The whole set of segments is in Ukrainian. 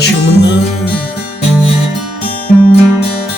чумна,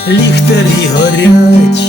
ліхтарі горять,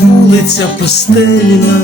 вулиця пустельна,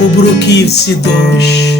у бруківці дощ,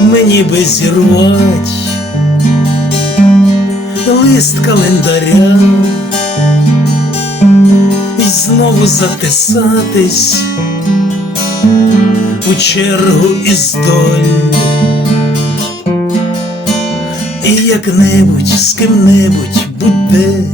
мені би зірвать. Лист календаря. І знову затисатись у чергу із доль. І як-небудь з ким-небудь буде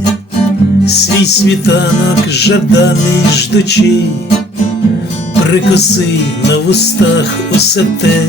свій світанок жаданий ждучи, прикоси на вустах усе те,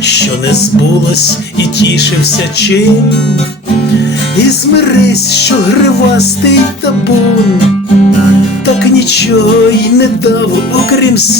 що не збулось і тішився чим, і змирись, що гривастий табун,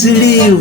слів.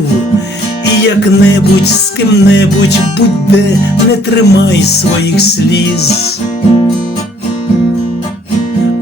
І як-небудь з ким-небудь будь-де не тримай своїх сліз,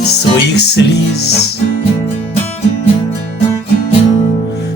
своїх сліз,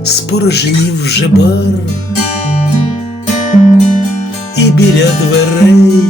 спорожнів вже бар і біля дверей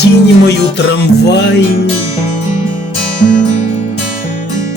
тінь мою трамвай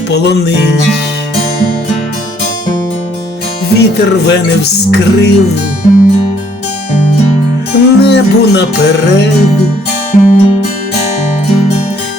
полонить. Вітер вени вскрив, небу наперед,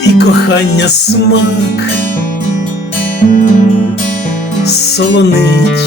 і кохання смак солонить,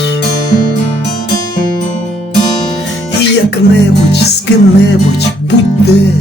і як-небудь з ким-небудь будь-де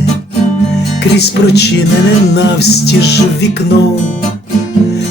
крізь прочинене навстіж вікно,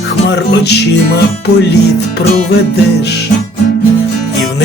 хмар очима політ проведеш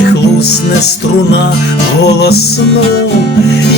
і хлусне струна голосно,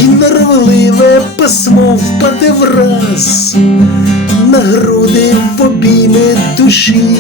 і нервливе письмо впаде враз на груди в обійми душі,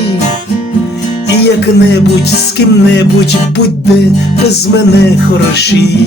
і як-небудь з ким-небудь будь-де без мене. Хороші.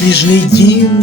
Нічліжний дім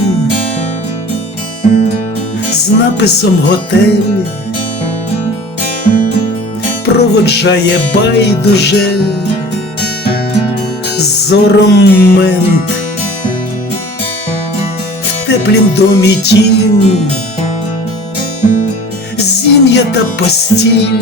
з написом готель, проводжає байдуже зором мент в теплім домі тім, зім'я та постіль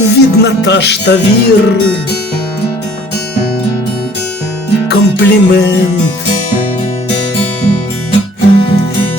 від Наташ та вір комплімент.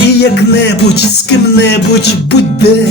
І як-небудь з ким-небудь будь-де,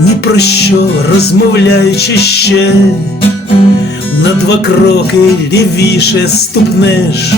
ні про що розмовляючи ще, на два кроки лівіше ступнеш,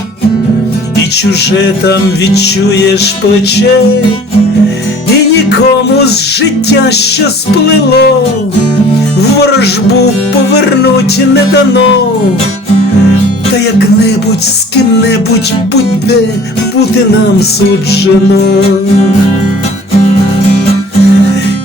і чуже там відчуєш плече, і нікому з життя, що сплило, ворожбу повернуть не дано. Та як-небудь з ким-небудь будь-де бути нам суджено.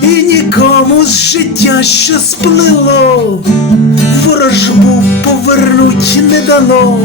І нікому з життя, що сплило, ворожбу повернуть не дано.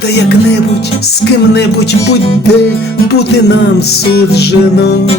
Та як-небудь з ким-небудь будь-де бути нам суджено.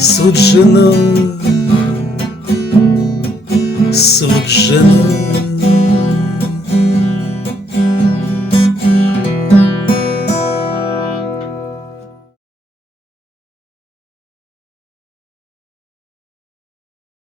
Суджено суджено.